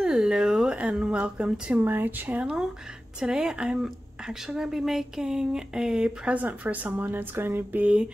Hello and welcome to my channel. Today I'm actually going to be making a present for someone. It's going to be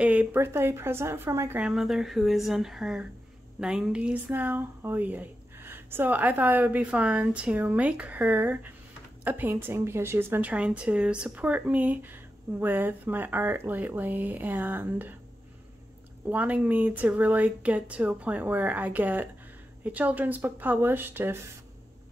a birthday present for my grandmother who is in her 90s now. Oh yay. So I thought it would be fun to make her a painting because she's been trying to support me with my art lately and wanting me to really get to a point where I get a children's book published if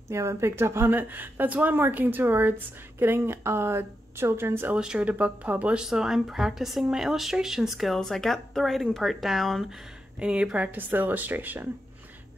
you haven't picked up on it. That's what I'm working towards, getting a children's illustrated book published. So I'm practicing my illustration skills. I got the writing part down. I need to practice the illustration.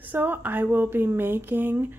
So I will be making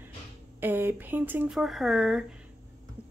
a painting for her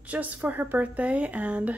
just for her birthday and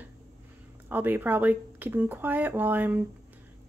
I'll be probably keeping quiet while I'm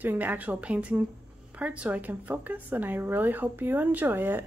doing the actual painting part so I can focus and I really hope you enjoy it.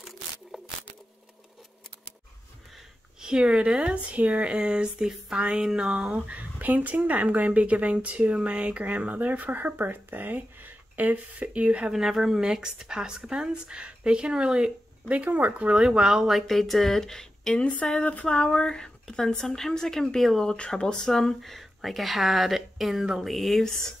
Here it is. Here is the final painting that I'm going to be giving to my grandmother for her birthday. If you have never mixed Posca pens, they can really they can work really well like they did inside the flower, but then sometimes it can be a little troublesome like I had in the leaves.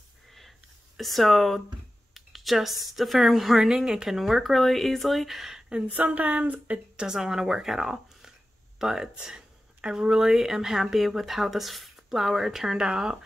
So just a fair warning, it can work really easily and sometimes it doesn't want to work at all but I really am happy with how this flower turned out.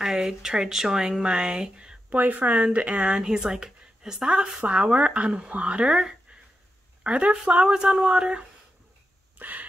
I tried showing my boyfriend and he's like, is that a flower on water? Are there flowers on water?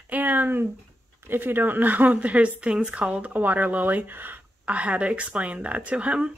And if you don't know, there's things called a water lily. I had to explain that to him.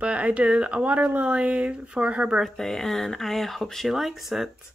But I did a water lily for her birthday and I hope she likes it.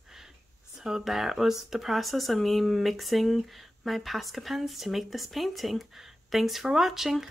So that was the process of me mixing my Posca pens to make this painting. Thanks for watching.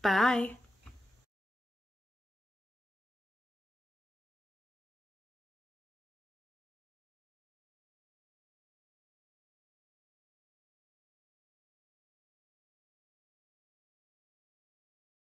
Bye.